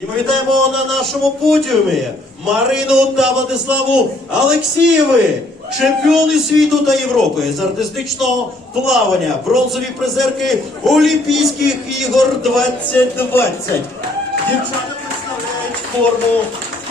І ми вітаємо на нашому подіумі Марину та Владиславу Алексієви, чемпіони світу та Європи з артистичного плавання, бронзові призерки Олімпійських ігор 2020. Дівчата представляють форму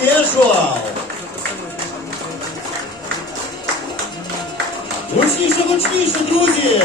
Casual. Гучніше, гучніше, друзі!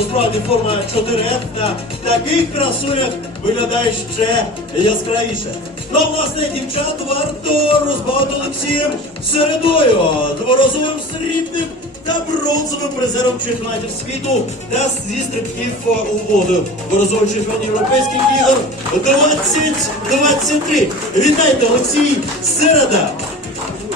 Насправді форма 4F на таких красунях виглядає ще яскравіше. Ну, власне, дівчат варто розбавити Олексієм середою, дворазовим срібним та бронзовим призером чемпіонатів світу та зі стрибків у воду. Дворазовий чемпіон європейських ігор 2023. Вітайте, Олексій Середа!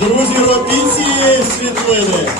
Друзі, робіть ці світлини.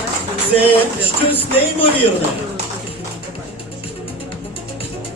Це щось неймовірне.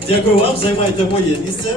Дякую вам, займайте моє місце.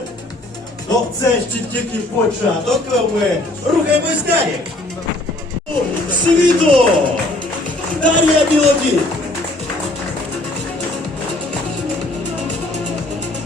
Ну, це ще тільки початок, а ми рухаємось далі. Світу! Дар'я Білодій!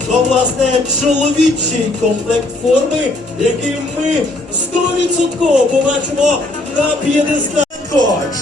То, власне, чоловічий комплект форми, який ми 100% побачимо на п'єдесталі.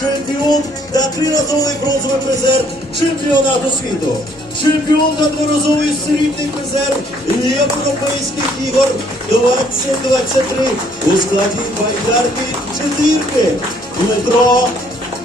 Чемпіон та триразовий бронзовий призер чемпіонату світу. Чемпіон та дворазовий срібний призер Європейських ігор 2023 у складі байдарки четвірки Дмитро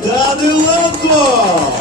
Даниленко.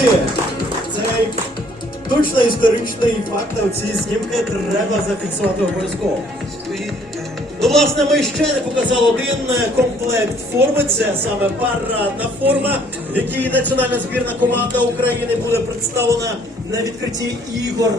Друзі, цей точно історичний факт, а ці знімки треба зафіксувати обов'язково. Ну, власне, ми ще не показали один комплект форми. Це саме парадна форма, в якій національна збірна команда України буде представлена на відкритті ігор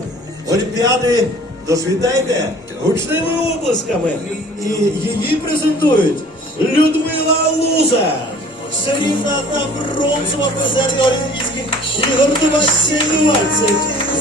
Олімпіади. Дозвітайте гучними оплесками. І її презентують Людмила Луза. Срібна та бронзова призерка Олімпійських ігор 2020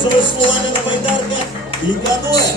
з веслування на байдарках і каноe.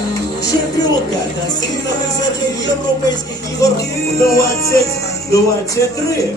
Чемпіонка та срібна призерка Європейських ігор 2023.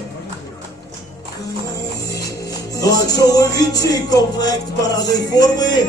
Ну а чоловічий комплект парадної форми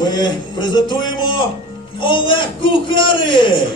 ми презентуємо Олег Кухарик.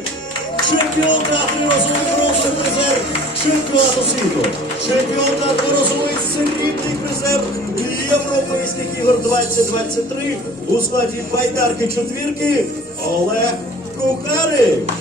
Чемпіон та чемпіонату світу. Чемпіон та триразовий срібний призер Європейських ігор 2023 у складі байдарки четвірки Олег Кухарик.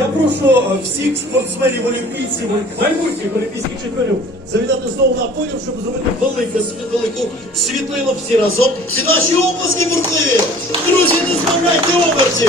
Я прошу е, всіх спортсменів олімпійців, майбутніх олімпійських чемпіонів завітати знову на полі, щоб зробити велике велику світлину всі разом. І наші обласки бурхливі! Друзі, не збавляйте оберці!